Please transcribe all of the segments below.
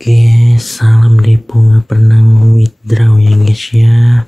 Oke, salam depo nggak pernah withdraw ya guys ya.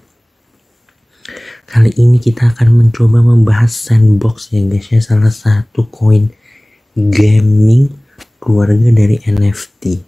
Kali ini kita akan mencoba membahas sandbox ya guys ya, salah satu koin gaming keluarga dari NFT.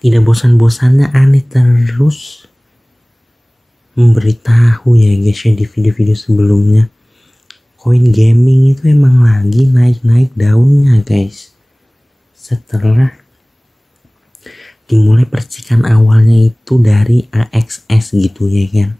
Tidak bosan-bosannya aneh terus memberitahu ya guys ya di video-video sebelumnya. Koin gaming itu emang lagi naik-naik daunnya guys. Setelah dimulai percikan awalnya itu dari AXS gitu ya kan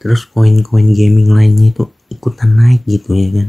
terus koin-koin gaming lainnya itu ikutan naik gitu ya kan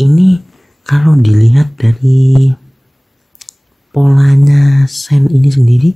ini kalau dilihat dari polanya sen ini sendiri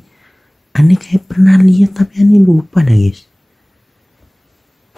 aneh kayak pernah lihat tapi aneh lupa dah guys.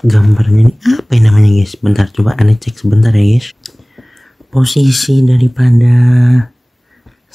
Gambarnya ini apa yang namanya guys? Bentar coba aneh cek sebentar ya guys. Posisi daripada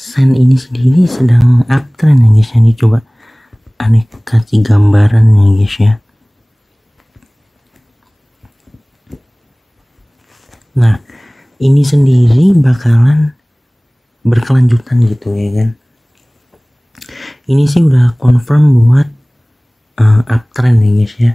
Sen ini sendiri sedang uptrend ya guys ya. Ini coba aneh kasih gambaran ya guys ya. Nah ini sendiri bakalan berkelanjutan gitu ya kan. Ini sih udah confirm buat uh, uptrend ya guys ya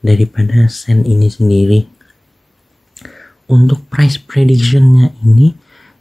daripada sen ini sendiri. Untuk price predictionnya ini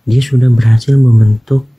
dia sudah berhasil membentuk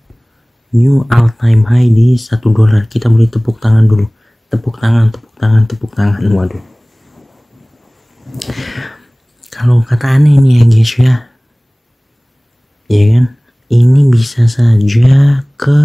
new all time high di satu dolar. Kita boleh tepuk tangan dulu. Tepuk tangan tepuk tangan tepuk tangan. Waduh. Kalau kata aneh nih ya guys ya. Ya kan? Ini bisa saja ke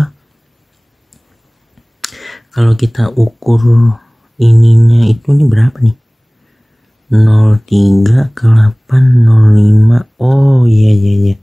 kalau kita ukur ininya itu ini berapa nih? 03 ke 805 oh iya iya iya.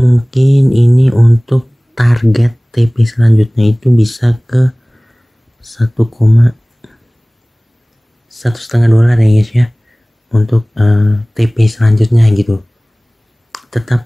Mungkin ini untuk target TP selanjutnya itu bisa ke 1, satu setengah dolar ya guys ya untuk uh, eh, TP selanjutnya gitu. Tetap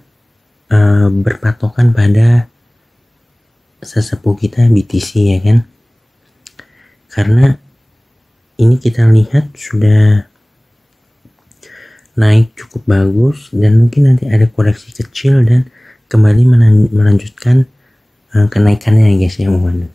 uh, berpatokan pada sesepuh kita BTC ya kan? Karena ini kita lihat sudah naik cukup bagus dan mungkin nanti ada koreksi kecil dan kembali melanjutkan uh, kenaikannya ya guys ya mohon.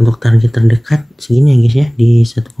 Untuk target terdekat segini ya guys ya di 1,5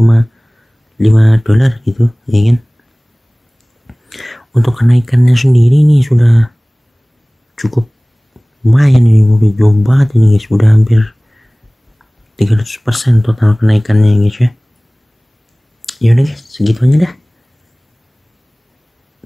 dolar gitu ya kan? Untuk kenaikannya sendiri nih sudah cukup lumayan ini udah jauh banget ini guys udah hampir 300% total kenaikannya ya guys ya. Yaudah guys segitu aja dah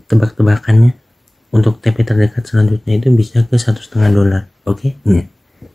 tebak-tebakannya untuk TP terdekat selanjutnya itu bisa ke satu setengah dolar oke? Okay? nah,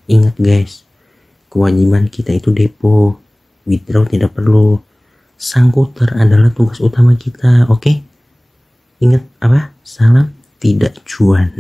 ingat guys kewajiban kita itu depo. Withdraw tidak perlu. Sangkuter adalah tugas utama kita oke? Okay? ingat apa? Salam tidak cuan